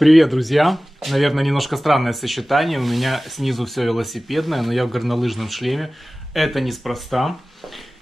Привет, друзья! Наверное, немножко странное сочетание. У меня снизу все велосипедное, но я в горнолыжном шлеме. Это неспроста.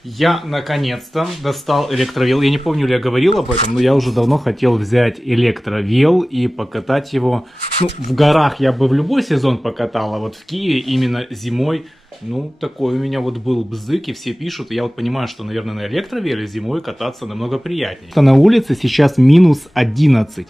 Я наконец-то достал электровел. Я не помню, ли я говорил об этом, но я уже давно хотел взять электровел и покатать его. Ну, в горах я бы в любой сезон покатал, а вот в Киеве именно зимой ну, такой у меня вот был бзык, и все пишут, и я вот понимаю, что, наверное, на электровеле зимой кататься намного приятнее. На улице сейчас минус 11.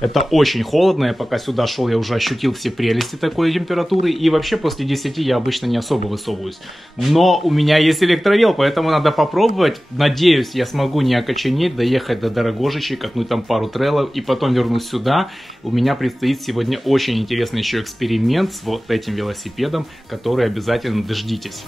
Это очень холодно, я пока сюда шел, я уже ощутил все прелести такой температуры, и вообще после 10 я обычно не особо высовываюсь. Но у меня есть электровел, поэтому надо попробовать. Надеюсь, я смогу не окоченеть, доехать до Дорогожичей, катнуть там пару трейлов, и потом вернусь сюда. У меня предстоит сегодня очень интересный еще эксперимент с вот этим велосипедом, который обязательно дождитесь.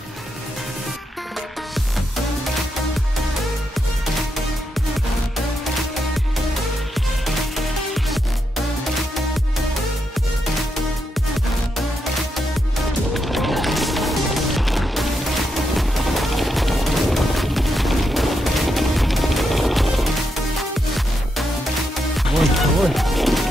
원,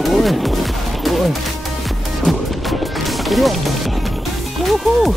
원, 원. 이리 와. 우후.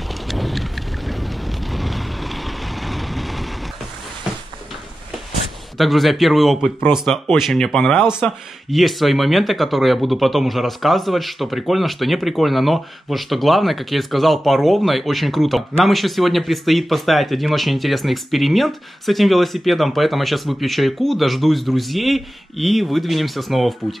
Так, друзья, первый опыт просто очень мне понравился. Есть свои моменты, которые я буду потом уже рассказывать, что прикольно, что не прикольно. Но вот что главное, как я и сказал, по ровной, очень круто. Нам еще сегодня предстоит поставить один очень интересный эксперимент с этим велосипедом, поэтому я сейчас выпью чайку, дождусь друзей и выдвинемся снова в путь.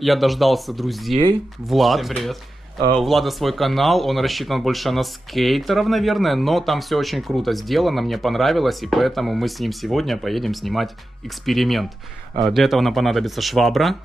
Я дождался друзей. Влад. Всем привет. Э, у Влада свой канал, он рассчитан больше на скейтеров, наверное, но там все очень круто сделано, мне понравилось, и поэтому мы с ним сегодня поедем снимать эксперимент. Э, для этого нам понадобится швабра,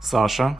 Саша,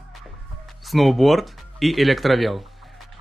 сноуборд и электровел.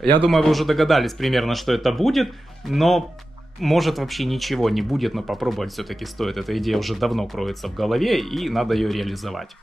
Я думаю, вы уже догадались примерно, что это будет, но может вообще ничего не будет, но попробовать все-таки стоит. Эта идея уже давно кроется в голове, и надо ее реализовать.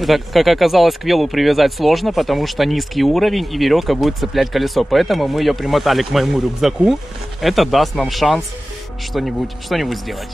Это, как оказалось, к велу привязать сложно, потому что низкий уровень и веревка будет цеплять колесо. Поэтому мы ее примотали к моему рюкзаку. Это даст нам шанс что-нибудь что, -нибудь, сделать.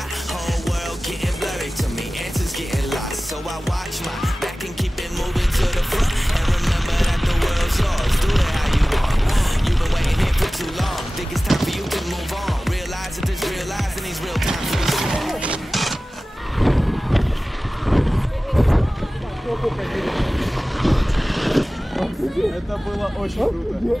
Это было очень круто.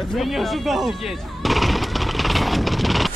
Это я не ожидал.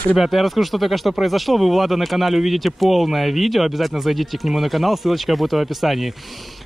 Ребята, я расскажу, что только что произошло. Вы у Влада на канале увидите полное видео. Обязательно зайдите к нему на канал, ссылочка будет в описании.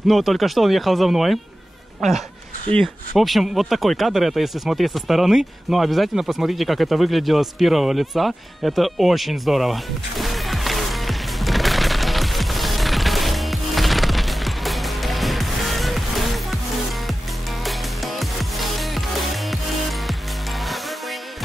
Но только что он ехал за мной. И, в общем, вот такой кадр это, если смотреть со стороны. Но обязательно посмотрите, как это выглядело с первого лица. Это очень здорово.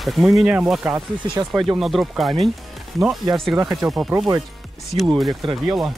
Так, мы меняем локацию, сейчас пойдем на дроп камень. Но я всегда хотел попробовать силу электровела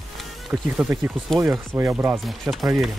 в каких-то таких условиях своеобразных. Сейчас проверим.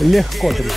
Легко, друзья.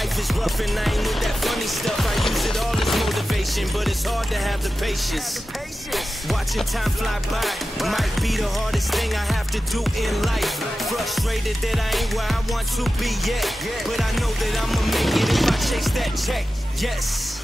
Watching time fly by might be the hardest thing I have to do in life. Frustrated that I ain't where I want to be yet. But I know that I'ma make it if I chase that check. Yes.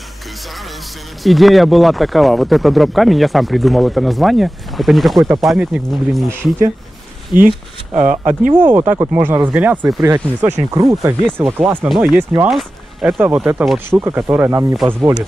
Идея была такова. Вот это дроп камень, я сам придумал это название. Это не какой-то памятник, в гугле не ищите. И э, от него вот так вот можно разгоняться и прыгать вниз. Очень круто, весело, классно, но есть нюанс. Это вот эта вот штука, которая нам не позволит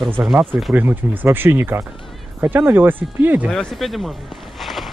разогнаться и прыгнуть вниз. Вообще никак. Хотя на велосипеде... На велосипеде можно.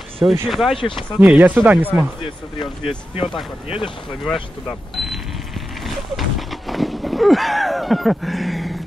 Все Ты еще. фигачишь, смотри, Не, я сюда не смогу. Здесь, смотри, вот здесь. Ты вот так вот едешь, пробиваешь туда.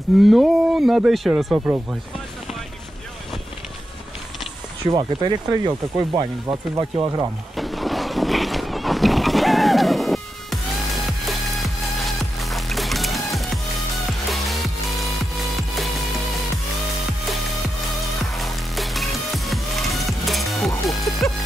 Ну, надо еще раз попробовать. Чувак, это электровел, какой банник, 22 килограмма.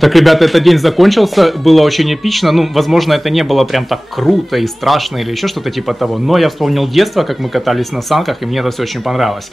Так, ребята, этот день закончился, было очень эпично. Ну, возможно, это не было прям так круто и страшно или еще что-то типа того. Но я вспомнил детство, как мы катались на санках, и мне это все очень понравилось.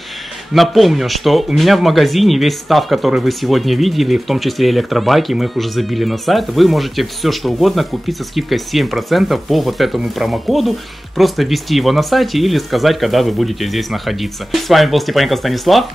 Напомню, что у меня в магазине весь став, который вы сегодня видели, в том числе электробайки, мы их уже забили на сайт, вы можете все что угодно купить со скидкой 7% по вот этому промокоду. Просто ввести его на сайте или сказать, когда вы будете здесь находиться. С вами был Степаненко Станислав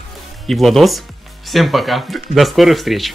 и Владос. Всем пока. До скорых встреч!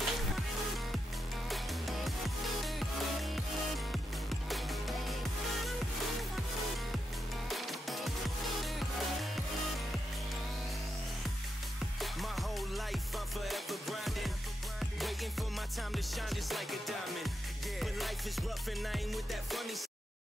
Time to shine just like a diamond. Yeah. When life is rough and I ain't with that funny